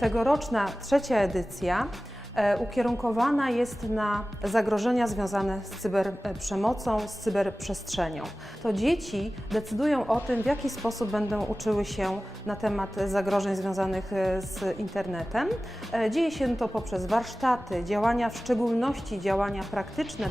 Tegoroczna trzecia edycja e, ukierunkowana jest na zagrożenia związane z cyberprzemocą, z cyberprzestrzenią. To dzieci decydują o tym, w jaki sposób będą uczyły się na temat zagrożeń związanych e, z internetem. E, Dzieje się to poprzez warsztaty, działania, w szczególności działania praktyczne.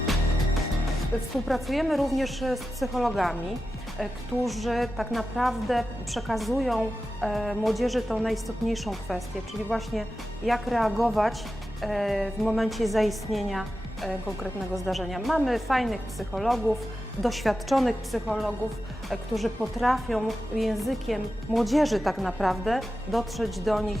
Współpracujemy również z psychologami, e, którzy tak naprawdę przekazują e, młodzieży tą najistotniejszą kwestię, czyli właśnie jak reagować e, w momencie zaistnienia e, konkretnego zdarzenia. Mamy fajnych psychologów, doświadczonych psychologów, e, którzy potrafią językiem młodzieży tak naprawdę dotrzeć do nich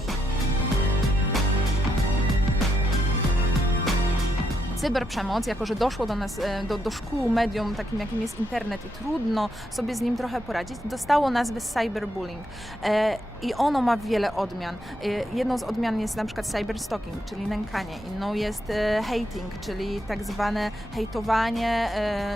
cyberprzemoc, jako że doszło do nas, e, do, do szkół, medium, takim jakim jest internet i trudno sobie z nim trochę poradzić, dostało nazwę cyberbullying. E, I ono ma wiele odmian. E, jedną z odmian jest na przykład cyberstalking, czyli nękanie. Inną jest hating, czyli tak zwane hejtowanie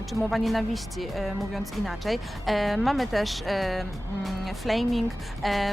czy mowa nienawiści, mówiąc inaczej. Mamy też mm, flaming,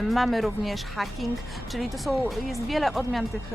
mamy również hacking, czyli to są, jest wiele odmian tych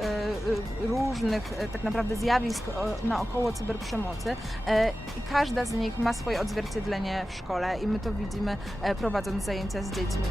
różnych tak naprawdę zjawisk naokoło cyberprzemocy e, i każda z nich ma swoje odzwierciedlenie w szkole i my to widzimy e, prowadząc zajęcia z dziećmi.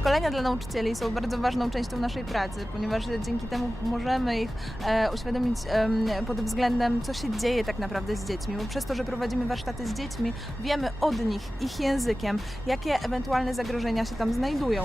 Szkolenia dla nauczycieli są bardzo ważną częścią naszej pracy, ponieważ dzięki temu możemy ich e, uświadomić em, pod względem, co się dzieje tak naprawdę z dziećmi. Bo przez to, że prowadzimy warsztaty z dziećmi, wiemy od nich, ich językiem, jakie ewentualne zagrożenia się tam znajdują.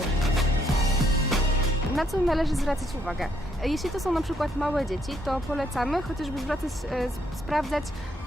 Na co należy zwracać uwagę? Jeśli to są na przykład małe dzieci, to polecamy chociażby zwracać, e, sprawdzać,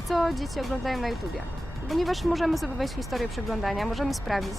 co dzieci oglądają na YouTubie. Ponieważ możemy sobie wejść w historię przeglądania, możemy sprawdzić.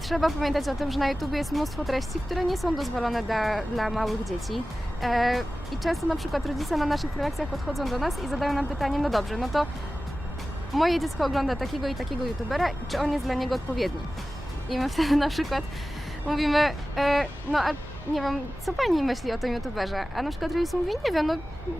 Trzeba pamiętać o tym, że na YouTube jest mnóstwo treści, które nie są dozwolone dla, dla małych dzieci. E, I często na przykład rodzice na naszych relacjach podchodzą do nas i zadają nam pytanie, no dobrze, no to moje dziecko ogląda takiego i takiego YouTubera, czy on jest dla niego odpowiedni? I my wtedy na przykład mówimy, e, no a nie wiem, co pani myśli o tym youtuberze? A na przykład rodzice mówi, nie wiem, no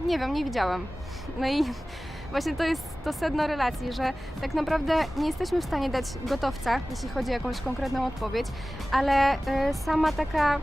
nie wiem, nie widziałam. No i właśnie to jest to sedno relacji, że tak naprawdę nie jesteśmy w stanie dać gotowca, jeśli chodzi o jakąś konkretną odpowiedź, ale e, sama taka,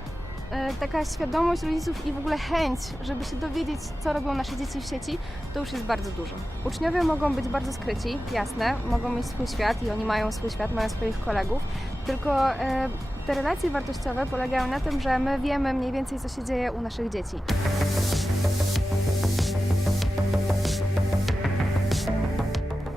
e, taka świadomość rodziców i w ogóle chęć, żeby się dowiedzieć, co robią nasze dzieci w sieci, to już jest bardzo dużo. Uczniowie mogą być bardzo skryci, jasne, mogą mieć swój świat i oni mają swój świat, mają swoich kolegów, tylko e, te relacje wartościowe polegają na tym, że my wiemy mniej więcej, co się dzieje u naszych dzieci.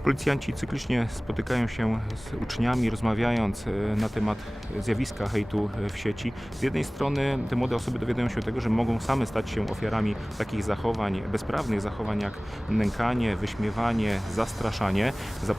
Policjanci cyklicznie spotykają się z uczniami, rozmawiając e, na temat zjawiska hejtu w sieci. Z jednej strony te młode osoby dowiadują się tego, że mogą same stać się ofiarami takich zachowań, bezprawnych zachowań jak nękanie, wyśmiewanie, zastraszanie, za e,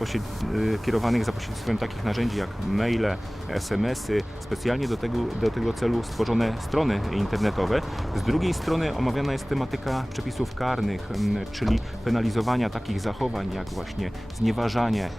kierowanych za pośrednictwem takich narzędzi jak maile, SMS-y, specjalnie do tego, do tego celu stworzone strony internetowe. Z drugiej strony omawiana jest tematyka przepisów karnych, czyli penalizowania takich zachowań jak właśnie znieważanie, e,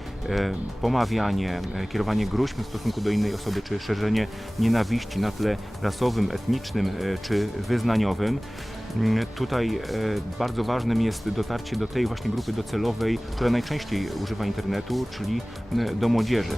pomawianie, e, kierowanie gruźb w stosunku do innej osoby, czy szerzenie nienawiści na tle rasowym, etnicznym e, czy wyznaniowym. Mm, Tutaj bardzo ważnym jest dotarcie do tej właśnie grupy docelowej, która najczęściej używa internetu, czyli do młodzieży.